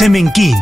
Semenquín.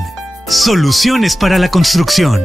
Soluciones para la construcción.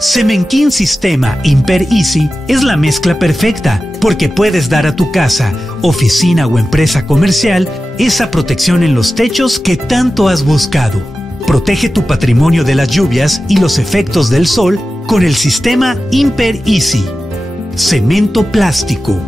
Semenquín Sistema Imper Easy es la mezcla perfecta porque puedes dar a tu casa, oficina o empresa comercial esa protección en los techos que tanto has buscado. Protege tu patrimonio de las lluvias y los efectos del sol con el sistema Imper Easy. Cemento plástico,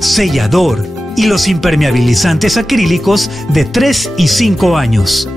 sellador y los impermeabilizantes acrílicos de 3 y 5 años.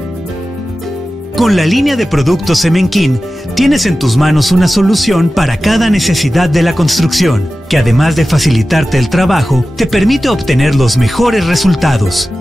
Con la línea de productos Semenquín, tienes en tus manos una solución para cada necesidad de la construcción, que además de facilitarte el trabajo, te permite obtener los mejores resultados.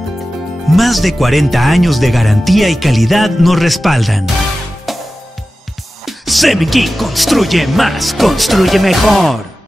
Más de 40 años de garantía y calidad nos respaldan. Semenquín construye más, construye mejor.